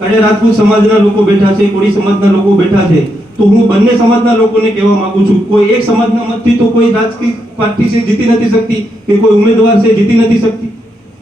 કાળિયા રાજપૂત સમાજના લોકો બેઠા છે, કોળી સમાજના લોકો બેઠા છે, તો હું બંને સમાજના લોકોને કહેવા માંગુ છું, કોઈ એક સમાજના મતથી તો કોઈ રાજકીય પાર્ટી છે, જીતી નથી શકતી કે કોઈ ઉમેદવાર છે, જીતી નથી શકતી.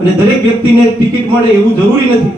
અને દરેક વ્યક્તિને ટિકિટ મળે એવું જરૂરી નથી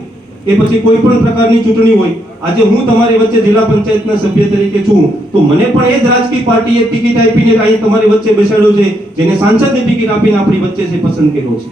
એ પછી કોઈ પણ પ્રકારની ચૂંટણી હોય. આજે હું તમારી વચ્ચે જિલ્લા પંચાયતના સભ્ય તરીકે છું, તો મને પણ એ જ રાજકીય પાર્ટીએ ટિકિટ આપીને અહીં તમારી વચ્ચે બેસાડ્યો છે, જેને સાંસદની ટિકિટ આપીને આપણી વચ્ચે છે પસંદ કર્યો છે.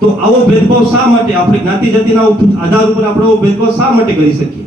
તો આવો ભેદભાવ શા માટે? આપણે જ્ઞાતિ જાતિના આધાર ઉપર આપણે આવો ભેદભાવ શા માટે કરી શકીએ?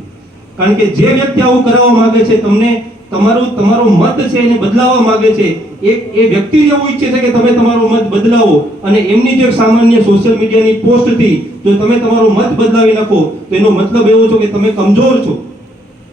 કારણ કે જે વ્યક્તિ આવું કરાવવા માંગે છે, તમને તમારું, તમારો મત છે એને બદલાવવા માંગે છે, એક, એ વ્યક્તિ એવું ઈચ્છે છે કે તમે તમારો મત બદલાવો અને એમની જે સામાન્ય સોશિયલ મીડિયાની પોસ્ટથી જો તમે તમારો મત બદલાવી નાખો, તો એનો મતલબ એવો છે કે તમે કમજોર છો.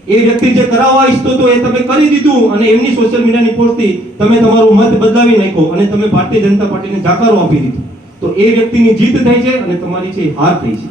એ વ્યક્તિ જે કરાવવા ઈચ્છતો હતો એ તમે કરી દીધું અને એમની સોશિયલ મીડિયાની પોસ્ટથી તમે તમારો મત બદલાવી નાખ્યો અને તમે ભારતીય જનતા પાર્ટીને જાકારો આપી દીધો. તો એ વ્યક્તિની જીત થઈ છે અને તમારી છે હાર થઈ છે.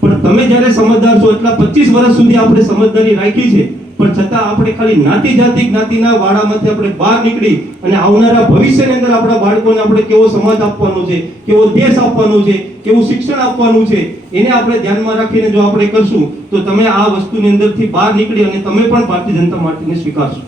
પણ તમે જ્યારે સમજદાર છો, એટલા 25 વર્ષ સુધી આપણે સમજદારી રાખી છે, પણ છતાં આપણે ખાલી જ્ઞાતિ જાતિ જ્ઞાતિના વાડામાંથી આપણે બહાર નીકળી અને આવનારા ભવિષ્યની અંદર આપણા બાળકોને આપણે કેવો સમાજ આપવાનો છે, કેવો દેશ આપવાનો છે, કેવું શિક્ષણ આપવાનું છે, એને આપણે ધ્યાનમાં રાખીને જો આપણે કરશું, તો તમે આ વસ્તુની અંદરથી બહાર નીકળી અને તમે પણ ભારતીય જનતા પાર્ટીને સ્વીકારશો.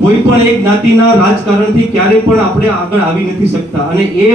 કોઈ પણ એક જ્ઞાતિના રાજકારણથી ક્યારે પણ આપણે આગળ આવી નથી શકતા. અને એ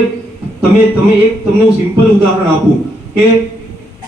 તમે તમે એક તમને સિમ્પલ ઉદાહરણ આપું કે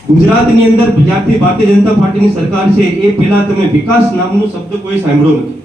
ગુજરાતની અંદર જ્યારથી ભારતીય જનતા પાર્ટીની સરકાર છે, એ પહેલા તમે વિકાસ નામનો શબ્દ કોઈ સાંભળ્યો નથી.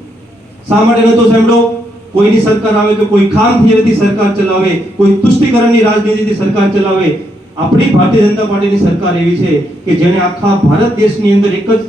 શા માટે નતો સાંભળ્યો? કોઈની સરકાર આવે તો કોઈ ખામ થિયરીથી સરકાર ચલાવે, કોઈ તુષ્ટિકરણની રાજનીતિથી સરકાર ચલાવે. આપણી ભારતીય જનતા પાર્ટીની સરકાર એવી છે કે જેણે આખા ભારત દેશની અંદર એક જ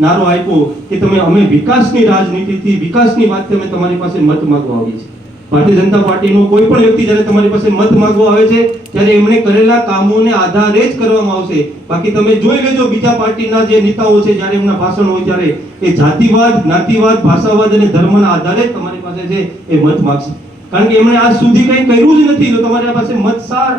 નારો આપ્યો કે તમે અમે વિકાસની રાજનીતિથી વિકાસની વાતથી અમે તમારી પાસે મત માંગવા આવી છે ભારતીય જનતા પાર્ટીનો કોઈ પણ વ્યક્તિ જ્યારે તમારી પાસે મત માંગવા આવે છે, ત્યારે એમણે કરેલા કામોને આધારે જ કરવામાં આવશે. બાકી તમે જોઈ લેજો બીજા પાર્ટીના જે નેતાઓ છે, જ્યારે એમના ભાષણ હોય ત્યારે એ જાતિવાદ, જ્ઞાતિવાદ, ભાષાવાદ અને ધર્મના આધારે તમારી પાસે છે, એ મત માગશે. કારણ કે એમણે આજ સુધી કંઈ કર્યું જ નથી તો તમારી પાસે મત સાર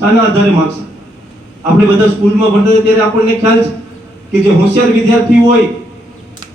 શાના આધારે માગશે. આપણે બધા સ્કૂલમાં ભણતા ત્યારે આપણને ખ્યાલ છે. કે જે હોશિયાર વિદ્યાર્થી હોય,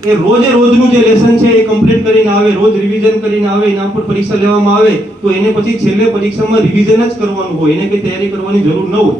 એ રોજે રોજનું જે લેસન છે એ કમ્પ્લીટ કરીને આવે, રોજ રિવિઝન કરીને આવે, એના પર પરીક્ષા લેવામાં આવે, તો એને પછી છેલ્લે પરીક્ષામાં રિવિઝન જ કરવાનું હોય, એને કઈ તૈયારી કરવાની જરૂર ન હોય.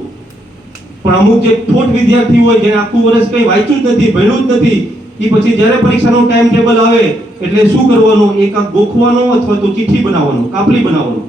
પણ અમુક જે ઠોઠ વિદ્યાર્થી હોય, જેને આખું વર્ષ કંઈ વાંચ્યું જ નથી, ભણ્યું જ નથી એ પછી જ્યારે પરીક્ષાનો ટાઈમ ટેબલ આવે, એટલે શું કરવાનું? એક આ ગોખવાનો અથવા તો ચીઠી બનાવવાનો, કાપલી બનાવવાનો.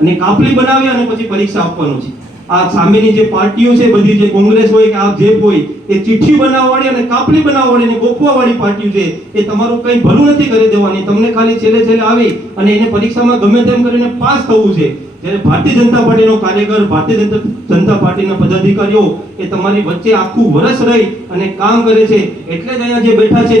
અને કાપલી બનાવી અને પછી પરીક્ષા આપવાનું છે. આ સામેની જે પાર્ટીઓ છે, બધી જે કોંગ્રેસ હોય કે આપ જે હોય એ ચિઠ્ઠી બનાવવાવાળી અને કાપલી બનાવવાળી અને ગોખવાવાળી પાર્ટીઓ છે, એ તમારું કંઈ ભલું નથી કરી દેવાની. તમને ખાલી છેલ્લે છેલ્લે આવી અને એને પરીક્ષામાં ગમે તેમ કરીને પાસ થવું છે. જ્યારે ભારતીય જનતા પાર્ટીનો કાર્યકર, ભારતીય જનતા જનતા પાર્ટીના પદાધિકારીઓ, એ તમારી વચ્ચે આખું વર્ષ રહી અને કામ કરે છે. એટલે જ અહીંયા જે બેઠા છે,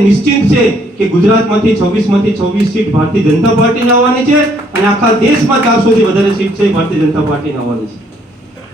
નિશ્ચિત છે કે ગુજરાતમાંથી 26 માંથી 26 સીટ ભારતીય જનતા પાર્ટીને આવવાની છે અને આખા દેશમાં 400 થી વધારે સીટ છે ભારતીય જનતા પાર્ટીને આવવાની છે.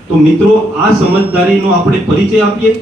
તો મિત્રો, આ સમજદારીનો આપણે પરિચય આપીએ.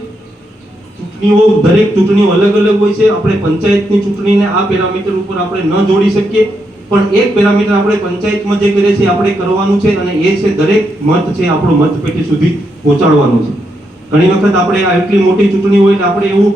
ચૂંટણીઓ, દરેક ચૂંટણીઓ અલગ અલગ હોય છે. આપણે પંચાયતની ચૂંટણીને આ પેરામીટર ઉપર આપણે ન જોડી શકીએ. પણ એક પેરામીટર આપણે પંચાયતમાં જે કરીએ છે, આપણે કરવાનું છે અને એ છે દરેક મત છે, આપણો મતપેટી સુધી પહોંચાડવાનું છે. ઘણી વખત આપણે આ એટલી મોટી ચૂંટણી હોય એટલે આપણે એવું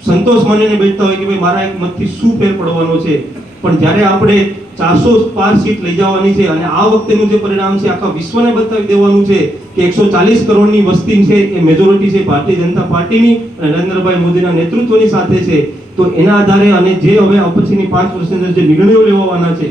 સંતોષ માનીને બેઠતા હોય કે ભાઈ મારા એક મતથી શું ફેર પડવાનો છે? પણ જ્યારે આપણે ચારસો પાર સીટ લઈ જવાની છે અને આ વખતેનું જે પરિણામ છે, આખા વિશ્વને બતાવી દેવાનું છે કે એકસો ચાલીસ કરોડની વસ્તી છે એ મેજોરિટી છે ભારતીય જનતા પાર્ટીની અને નરેન્દ્રભાઈ મોદીના નેતૃત્વની સાથે છે. તો એના આધારે અને જે હવે પછીની પાંચ વર્ષની અંદર જે નિર્ણયો લેવાના છે,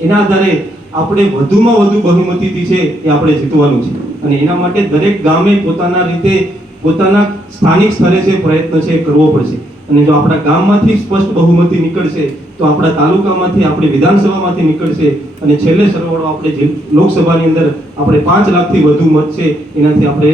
એના આધારે આપણે વધુમાં વધુ બહુમતીથી છે એ આપણે જીતવાનું છે. અને એના માટે દરેક ગામે પોતાના રીતે પોતાના સ્થાનિક સ્તરે છે પ્રયત્ન છે કરવો પડશે. અને જો આપણા ગામમાંથી સ્પષ્ટ બહુમતી નીકળશે, તો આપણા તાલુકામાંથી, આપણી વિધાનસભામાંથી નીકળશે અને છેલ્લે સરવાળો આપણે જે લોકસભાની અંદર આપણે પાંચ લાખથી વધુ મત છે, એનાથી આપણે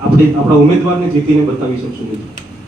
આપણે, આપણા ઉમેદવારને જીતીને બતાવી શકશું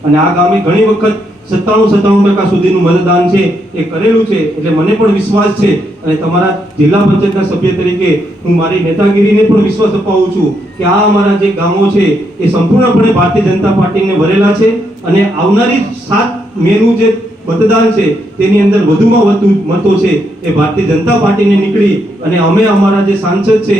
અને આ ગામે ઘણી વખત સત્તાણું સત્તાણું ટકા સુધીનું મતદાન છે એ કરેલું છે એટલે મને પણ વિશ્વાસ છે અને તમારા જિલ્લા પંચાયતના સભ્ય તરીકે હું મારી નેતાગીરીને પણ વિશ્વાસ અપાવું છું કે આ અમારા જે ગામો છે એ સંપૂર્ણપણે ભારતીય જનતા પાર્ટીને વરેલા છે અને આવનારી સાત મેનું જે મતદાન છે, તેની અંદર વધુમાં વધુ મતો છે, એ ભારતીય જનતા પાર્ટીને નીકળી અને અમે અમારા જે સાંસદ છે,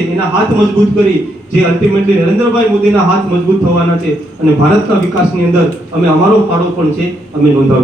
એના હાથ મજબૂત કરી, જે અલ્ટિમેટલી નરેન્દ્રભાઈ મોદીના હાથ મજબૂત થવાના છે અને ભારતના વિકાસની અંદર અમે અમારો ફાળો પણ છે, અમે નોંધાવીશું.